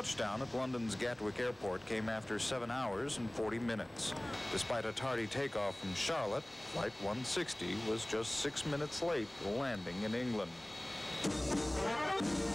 Touchdown at London's Gatwick Airport came after 7 hours and 40 minutes. Despite a tardy takeoff from Charlotte, Flight 160 was just six minutes late landing in England.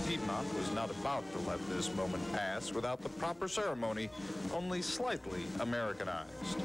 Piedmont was not about to let this moment pass without the proper ceremony, only slightly Americanized.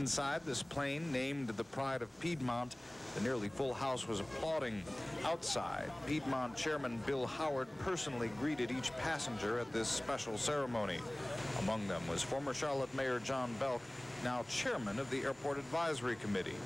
Inside this plane, named the Pride of Piedmont, the nearly full house was applauding. Outside, Piedmont Chairman Bill Howard personally greeted each passenger at this special ceremony. Among them was former Charlotte Mayor John Belk, now chairman of the Airport Advisory Committee.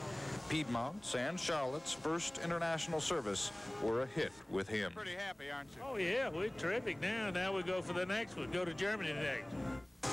Piedmont's and Charlotte's first international service were a hit with him. Pretty happy, aren't you? Oh, yeah, we're terrific now. Now we go for the next one. Go to Germany next.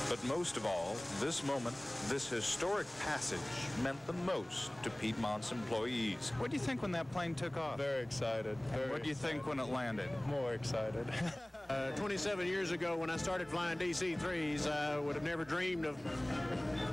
But most of all, this moment, this historic passage, meant the most to Piedmont's employees. What do you think when that plane took off? Very excited. Very what do you think when it landed? More excited. uh, 27 years ago, when I started flying DC-3s, I would have never dreamed of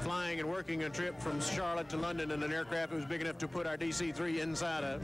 flying and working a trip from Charlotte to London in an aircraft that was big enough to put our DC-3 inside of.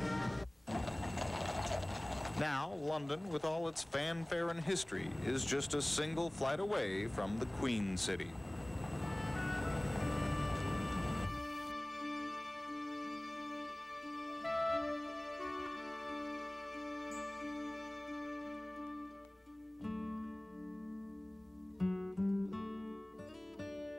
Now, London, with all its fanfare and history, is just a single flight away from the Queen City.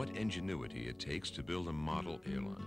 What ingenuity it takes to build a model airline.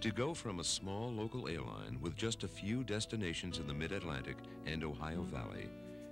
To go from a small local airline with just a few destinations in the mid-Atlantic and Ohio Valley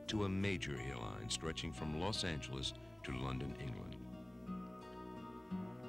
to a major airline stretching from Los Angeles to London, England.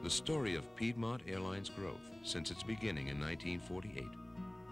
The story of Piedmont Airlines' growth since its beginning in 1948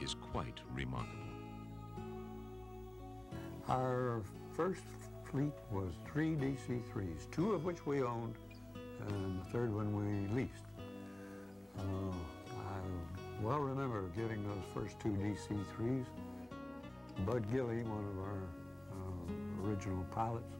is quite remarkable. Our first fleet was three DC-3s, two of which we owned third one we leased. Uh, I well remember getting those first two DC-3s. Bud Gilley, one of our uh, original pilots,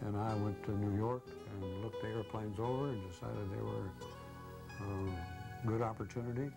and I went to New York and looked the airplanes over and decided they were uh, good opportunity,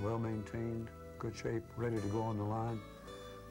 well maintained, good shape, ready to go on the line.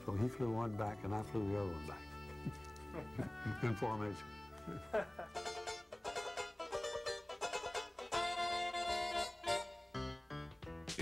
So he flew one back and I flew the other one back in formation.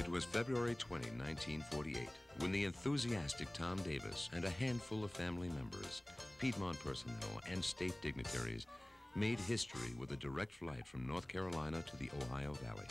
It was February 20, 1948, when the enthusiastic Tom Davis and a handful of family members, Piedmont personnel, and state dignitaries made history with a direct flight from North Carolina to the Ohio Valley.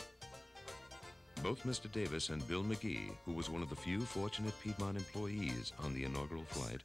Both Mr. Davis and Bill McGee, who was one of the few fortunate Piedmont employees on the inaugural flight,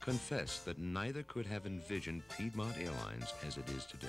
confessed that neither could have envisioned Piedmont Airlines as it is today,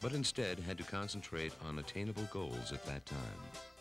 but instead had to concentrate on attainable goals at that time.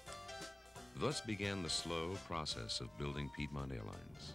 Thus began the slow process of building Piedmont Airlines.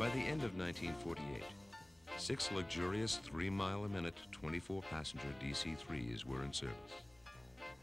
By the end of 1948, six luxurious three-mile-a-minute, 24-passenger DC-3s were in service,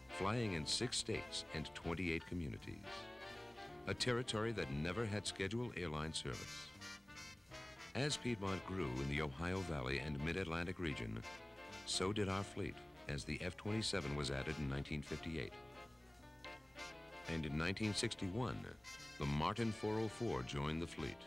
flying in six states and 28 communities, a territory that never had scheduled airline service. As Piedmont grew in the Ohio Valley and Mid-Atlantic region, so did our fleet as the F-27 was added in 1958. And in 1961, the Martin 404 joined the fleet,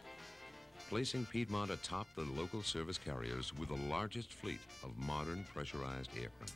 placing Piedmont atop the local service carriers with the largest fleet of modern pressurized aircraft.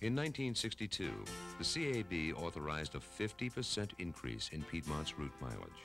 In 1962, the CAB authorized a 50% increase in Piedmont's route mileage.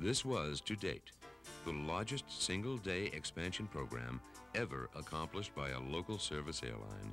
This was, to date, the largest single-day expansion program ever accomplished by a local service airline.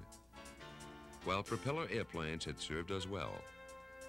While propeller airplanes had served us well,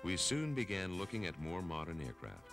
we soon began looking at more modern aircraft.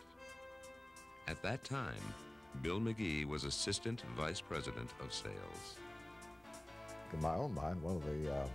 At that time, Bill McGee was Assistant Vice President of Sales. In my own mind, one of the uh,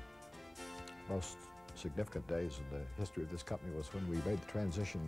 most significant days in the history of this company was when we made the transition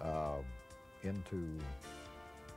uh, into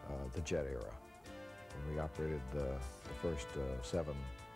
uh, the jet era. When we operated the first uh, seven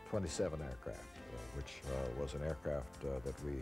27 aircraft, uh, which uh, was an aircraft uh, that we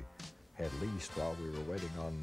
had leased while we were waiting on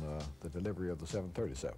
the delivery of the 737.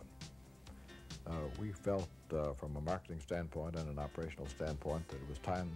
Uh, we felt from a marketing standpoint and an operational standpoint that it was time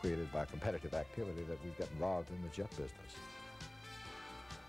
created by competitive activity that we get involved in the jet business.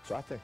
So I think,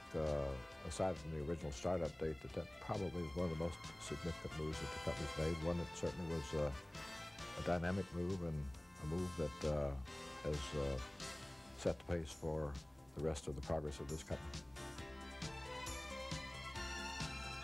aside from the original startup date, that that probably is one of the most significant moves that the company's made, one that certainly was a dynamic move and a move that uh, has uh, set the pace for the rest of the progress of this company.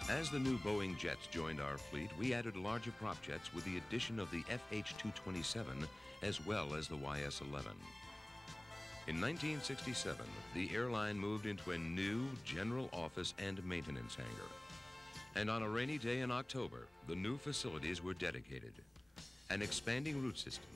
As the new Boeing jets joined our fleet, we added larger prop jets with the addition of the FH-227 as well as the YS-11. In 1967, the airline moved into a new general office and maintenance hangar. And on a rainy day in October, the new facilities were dedicated. An expanding route system,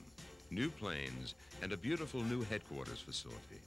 new planes, and a beautiful new headquarters facility.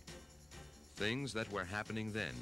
Things that were happening then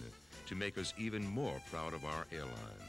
to make us even more proud of our airline.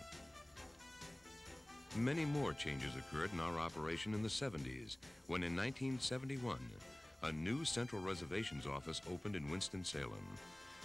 Many more changes occurred in our operation in the 70s, when in 1971, a new central reservations office opened in Winston-Salem,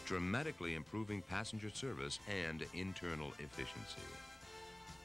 dramatically improving passenger service and internal efficiency.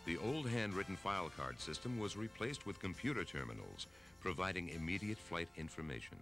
The old handwritten file card system was replaced with computer terminals, providing immediate flight information.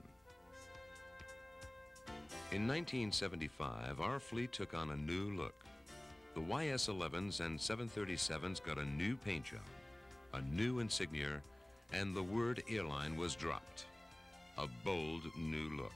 In 1975, our fleet took on a new look. The YS-11s and 737s got a new paint job, a new insignia, and the word airline was dropped. A bold new look.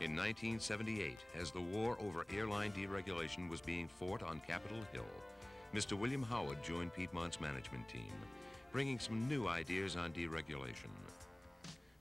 In 1978, as the war over airline deregulation was being fought on Capitol Hill, Mr. William Howard joined Piedmont's management team bringing some new ideas on deregulation.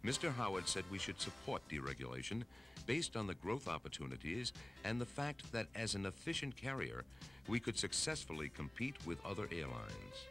Mr. Howard said we should support deregulation based on the growth opportunities and the fact that as an efficient carrier, we could successfully compete with other airlines.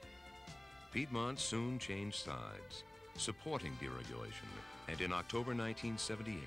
Piedmont soon changed sides, supporting deregulation, and in October 1978,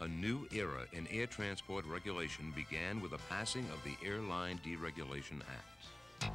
a new era in air transport regulation began with the passing of the Airline Deregulation Act.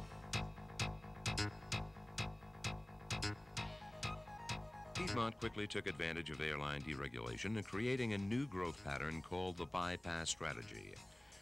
Piedmont quickly took advantage of airline deregulation, creating a new growth pattern called the bypass strategy,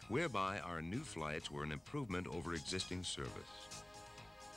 whereby our new flights were an improvement over existing service.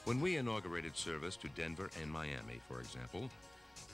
When we inaugurated service to Denver and Miami, for example,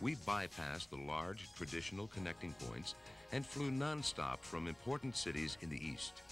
we bypassed the large traditional connecting points and flew nonstop from important cities in the east.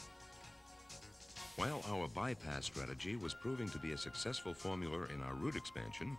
While our bypass strategy was proving to be a successful formula in our route expansion,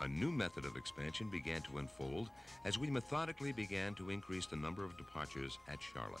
a new method of expansion began to unfold as we methodically began to increase the number of departures at Charlotte.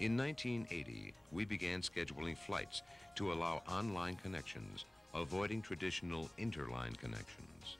In 1980, we began scheduling flights to allow online connections, avoiding traditional interline connections.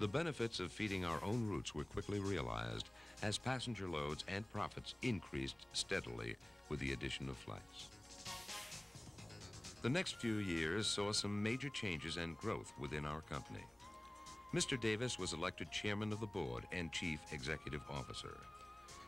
The benefits of feeding our own routes were quickly realized as passenger loads and profits increased steadily with the addition of flights. The next few years saw some major changes and growth within our company. Mr. Davis was elected chairman of the board and chief executive officer,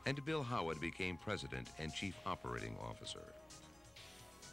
and Bill Howard became president and chief operating officer.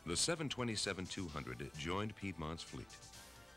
The 727-200 joined Piedmont's fleet,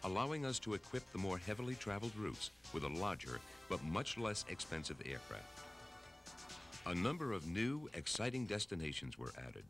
allowing us to equip the more heavily traveled routes with a larger but much less expensive aircraft. A number of new, exciting destinations were added,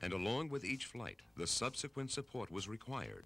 and along with each flight, the subsequent support was required.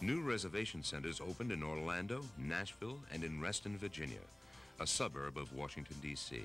New reservation centers opened in Orlando, Nashville, and in Reston, Virginia, a suburb of Washington, D.C.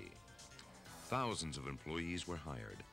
Thousands of employees were hired.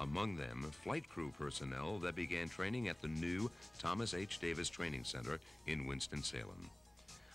Among them, flight crew personnel that began training at the new Thomas H. Davis Training Center in Winston-Salem.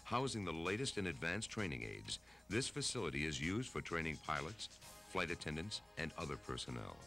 Housing the latest in advanced training aids, this facility is used for training pilots, flight attendants, and other personnel.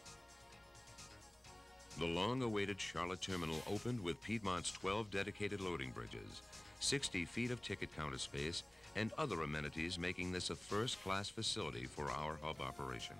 The long-awaited Charlotte terminal opened with Piedmont's 12 dedicated loading bridges, 60 feet of ticket counter space, and other amenities making this a first-class facility for our hub operation.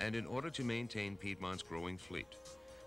And in order to maintain Piedmont's growing fleet,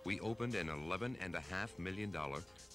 we opened an $11.5 million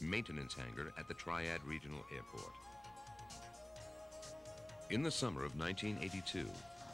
maintenance hangar at the Triad Regional Airport. In the summer of 1982,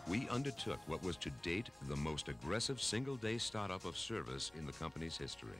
we undertook what was to date the most aggressive single-day startup of service in the company's history.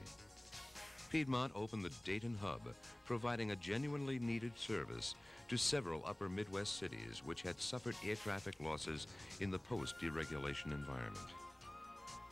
Piedmont opened the Dayton hub, providing a genuinely needed service to several upper Midwest cities which had suffered air traffic losses in the post-deregulation environment.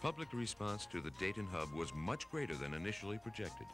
Public response to the Dayton hub was much greater than initially projected,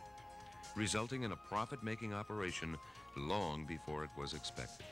resulting in a profit-making operation long before it was expected.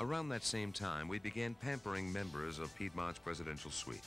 Around that same time, we began pampering members of Piedmont's presidential suite,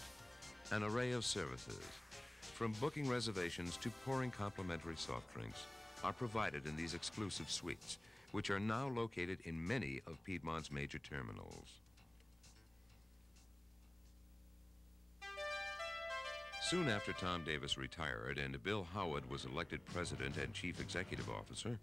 an array of services, from booking reservations to pouring complimentary soft drinks, are provided in these exclusive suites, which are now located in many of Piedmont's major terminals. Soon after Tom Davis retired and Bill Howard was elected president and chief executive officer,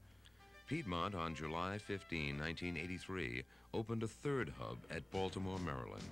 Piedmont on July 15, 1983, opened a third hub at Baltimore, Maryland.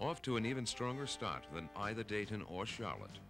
Off to an even stronger start than either Dayton or Charlotte,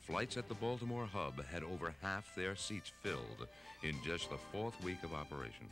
flights at the Baltimore hub had over half their seats filled in just the fourth week of operation.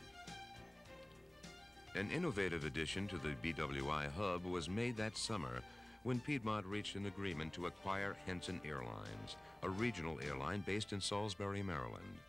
An innovative addition to the BWI hub was made that summer when Piedmont reached an agreement to acquire Henson Airlines, a regional airline based in Salisbury, Maryland.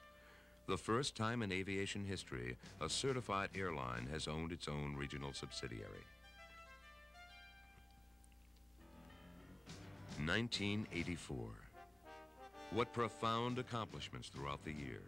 The first time in aviation history, a certified airline has owned its own regional subsidiary. 1984. What profound accomplishments throughout the year.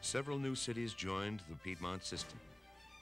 Several new cities joined the Piedmont system,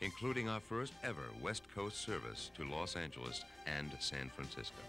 including our first ever West Coast service to Los Angeles and San Francisco.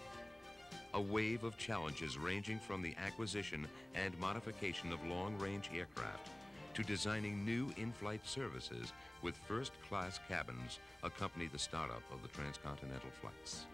A wave of challenges ranging from the acquisition and modification of long-range aircraft to designing new in-flight services with first-class cabins accompany the startup of the transcontinental flights.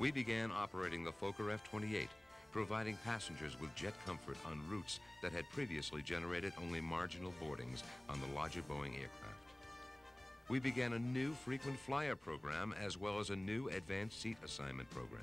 We began operating the Fokker F-28, providing passengers with jet comfort on routes that had previously generated only marginal boardings on the larger Boeing aircraft. We began a new frequent flyer program as well as a new advanced seat assignment program,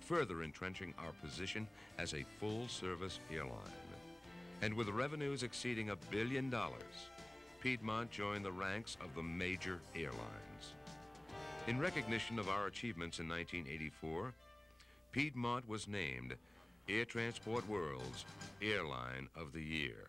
further entrenching our position as a full-service airline. And with revenues exceeding a billion dollars, Piedmont joined the ranks of the major airlines. In recognition of our achievements in 1984, Piedmont was named Air Transport World's Airline of the Year.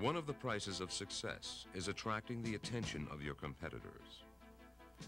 One of the prices of success is attracting the attention of your competitors.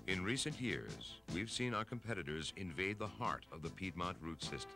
In recent years, we've seen our competitors invade the heart of the Piedmont route system.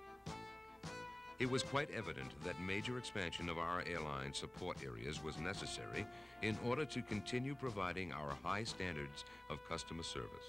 It was quite evident that major expansion of our airline support areas was necessary in order to continue providing our high standards of customer service.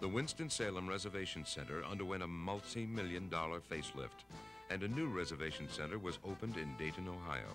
The Winston-Salem Reservation Center underwent a multi-million dollar facelift, and a new reservation center was opened in Dayton, Ohio.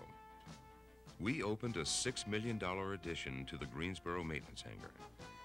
We opened a $6 million addition to the Greensboro Maintenance Hangar,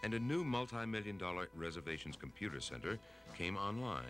and a new multi-million dollar reservations computer center came online,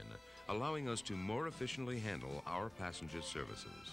allowing us to more efficiently handle our passenger services.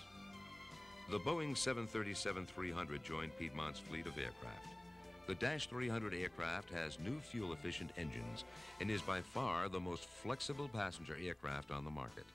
The Boeing 737-300 joined Piedmont's fleet of aircraft. The Dash 300 aircraft has new fuel-efficient engines and is by far the most flexible passenger aircraft on the market,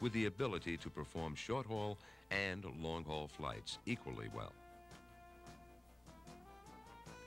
with the ability to perform short-haul and long-haul flights equally well.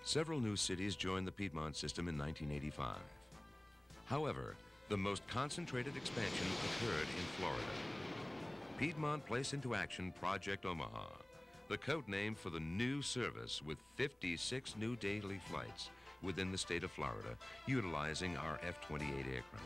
Several new cities joined the Piedmont system in 1985. However, the most concentrated expansion occurred in Florida. Piedmont placed into action Project Omaha, the code name for the new service with 56 new daily flights within the state of Florida, utilizing our F-28 aircraft.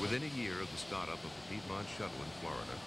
Within a year of the startup of the Piedmont Shuttle in Florida,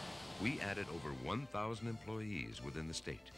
we added over 1,000 employees within the state,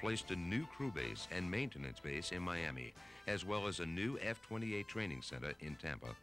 placed a new crew base and maintenance base in Miami, as well as a new F-28 training center in Tampa.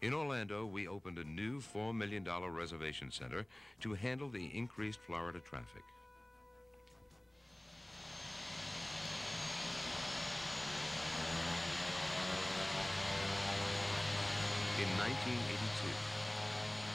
In Orlando, we opened a new $4 million reservation center to handle the increased Florida traffic. In 1982,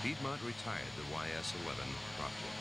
Piedmont retired the YS-11 project.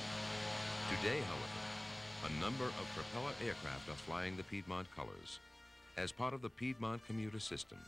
Today, however, a number of propeller aircraft are flying the Piedmont colors as part of the Piedmont commuter system.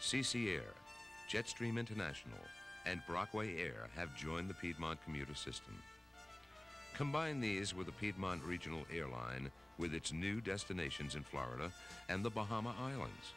CC Air, Jetstream International, and Brockway Air have joined the Piedmont commuter system. Combine these with the Piedmont Regional Airline with its new destinations in Florida and the Bahama Islands.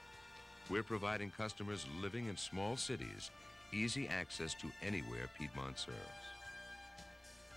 We're providing customers living in small cities easy access to anywhere Piedmont serves.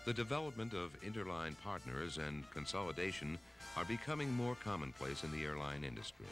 The development of interline partners and consolidation are becoming more commonplace in the airline industry.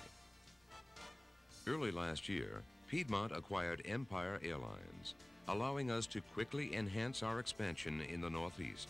Early last year, Piedmont acquired Empire Airlines, allowing us to quickly enhance our expansion in the Northeast.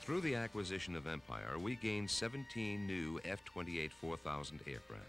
Through the acquisition of Empire, we gained 17 new F-28 4000 aircraft,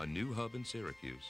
a new hub in Syracuse,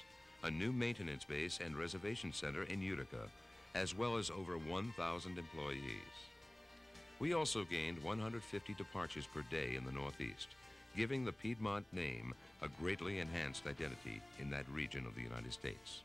a new maintenance base and reservation center in Utica, as well as over 1,000 employees. We also gained 150 departures per day in the Northeast, giving the Piedmont name a greatly enhanced identity in that region of the United States.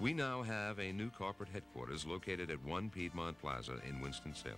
We now have a new corporate headquarters located at 1 Piedmont Plaza in Winston-Salem.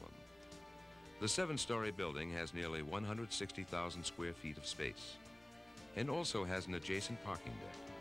The seven-story building has nearly 160,000 square feet of space and also has an adjacent parking deck.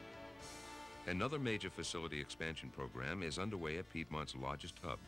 Another major facility expansion program is underway at Piedmont's largest hub.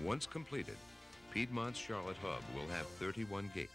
Once completed, Piedmont's Charlotte hub will have 31 gates.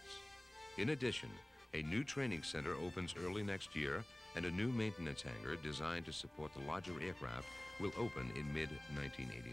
In addition, a new training center opens early next year and a new maintenance hangar designed to support the larger aircraft will open in mid-1989.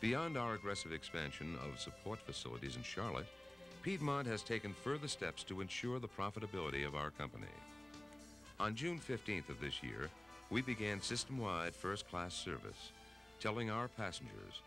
Beyond our aggressive expansion of support facilities in Charlotte, Piedmont has taken further steps to ensure the profitability of our company. On June 15th of this year, we began system-wide first-class service, telling our passengers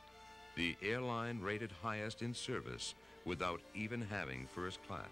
the airline rated highest in service without even having first class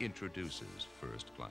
introduces first class.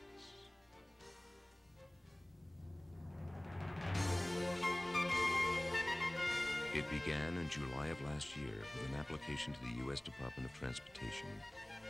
It began in July of last year with an application to the U.S. Department of Transportation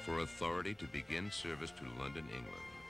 for authority to begin service to London, England.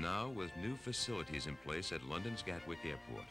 Now, with new facilities in place at London's Gatwick Airport,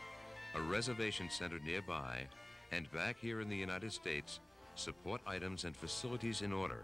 a reservation center nearby, and back here in the United States, support items and facilities in order,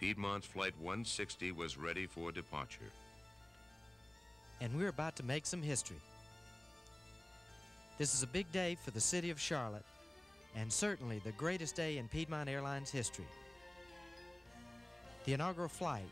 Piedmont's Flight 160 was ready for departure. And we're about to make some history. This is a big day for the city of Charlotte, and certainly the greatest day in Piedmont Airlines history. The inaugural flight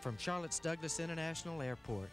from Charlotte's Douglas International Airport,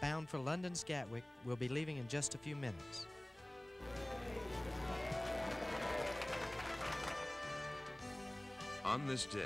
bound for London's Gatwick, we'll be leaving in just a few minutes. On this day,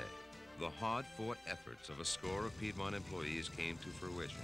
the hard-fought efforts of a score of Piedmont employees came to fruition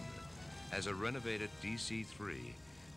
as a renovated DC-3,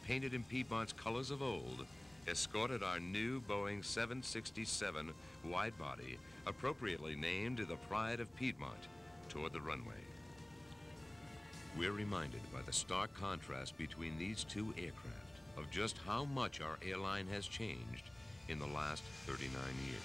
painted in Piedmont's colors of old, escorted our new Boeing 767 wide-body, appropriately named the Pride of Piedmont, toward the runway. We're reminded by the stark contrast between these two aircraft of just how much our airline has changed in the last 39 years.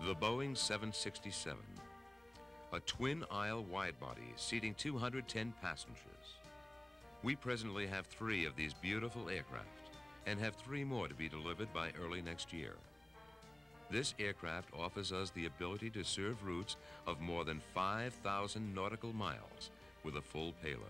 The Boeing 767, a twin-aisle wide-body seating 210 passengers. We presently have three of these beautiful aircraft and have three more to be delivered by early next year. This aircraft offers us the ability to serve routes of more than 5,000 nautical miles with a full payload.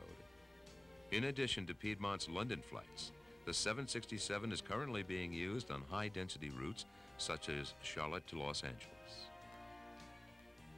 In addition to Piedmont's London flights, the 767 is currently being used on high-density routes such as Charlotte to Los Angeles.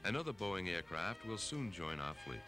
Another Boeing aircraft will soon join our fleet.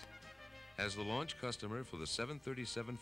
As the launch customer for the 737-400,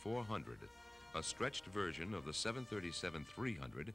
a stretched version of the 737-300,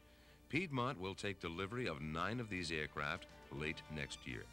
Piedmont will take delivery of nine of these aircraft late next year.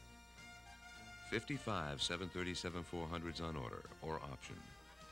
55 737-400s on order or option,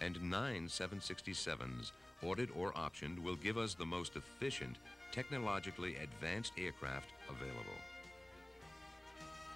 and nine 767s ordered or optioned will give us the most efficient, technologically advanced aircraft available.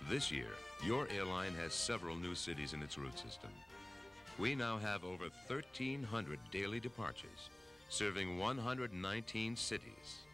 This year, your airline has several new cities in its route system. We now have over 1,300 daily departures, serving 119 cities.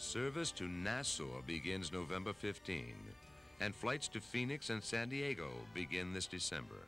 Service to Nassau begins November 15, and flights to Phoenix and San Diego begin this December.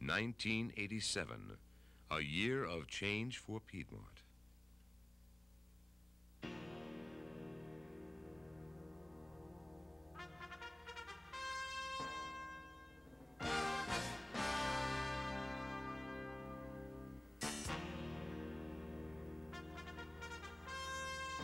Nineteen eighty-seven, a year of change for Piedmont.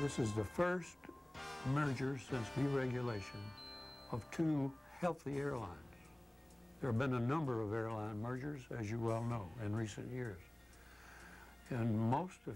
This is the first merger since deregulation of two healthy airlines. There have been a number of airline mergers, as you well know, in recent years. And most, if,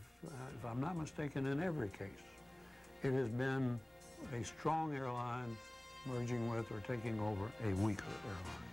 I'm not mistaken, in every case, it has been a strong airline merging with or taking over a weaker airline.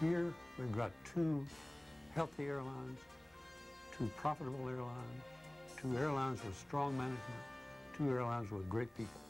Here, we've got two healthy airlines, two profitable airlines, two airlines with strong management, two airlines with great people,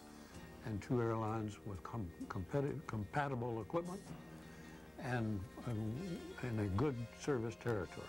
and two airlines with com compatible equipment and, and a good service territory.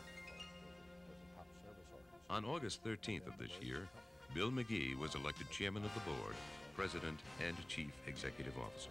On August 13th of this year, Bill McGee was elected chairman of the board, president, and chief executive officer.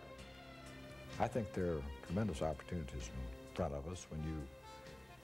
I think there are tremendous opportunities in front of us when you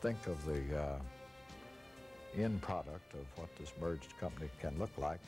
think of the uh, end product of what this merged company can look like.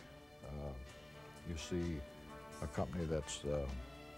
Uh, you see a company that's uh,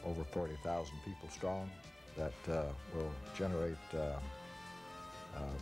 over 40,000 people strong that uh, will generate uh,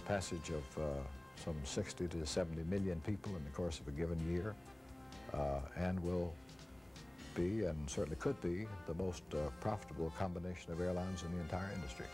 passage of uh, some 60 to 70 million people in the course of a given year uh, and will be and certainly could be the most profitable combination of airlines in the entire industry.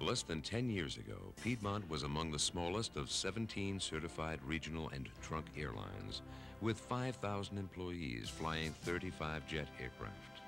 Less than 10 years ago, Piedmont was among the smallest of 17 certified regional and trunk airlines, with 5,000 employees flying 35 jet aircraft.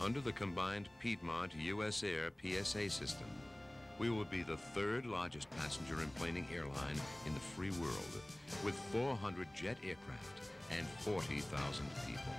Under the combined Piedmont US Air PSA system, we will be the third largest passenger enplaning airline in the free world, with 400 jet aircraft and 40,000 people.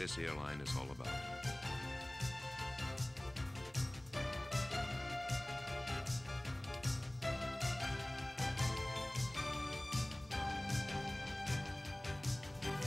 This airline is all about.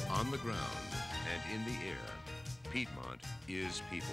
On the ground and in the air, Piedmont is people.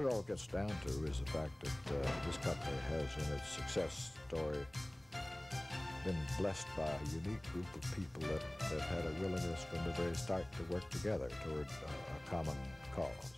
What it all gets down to is the fact that uh, this company has in its success story been blessed by a unique group of people that, that had a willingness from the very start to work together toward uh, a common cause.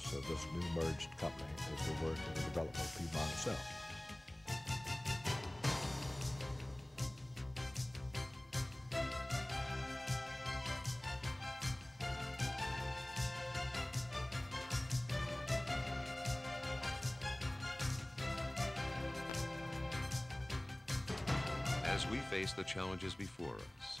As we face the challenges before us,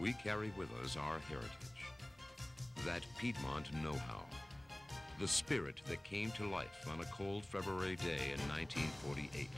we carry with us our heritage, that Piedmont know-how, the spirit that came to life on a cold February day in 1948.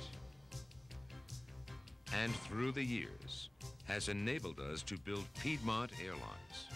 And through the years, has enabled us to build Piedmont Airlines,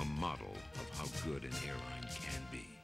a model of how good an airline can be.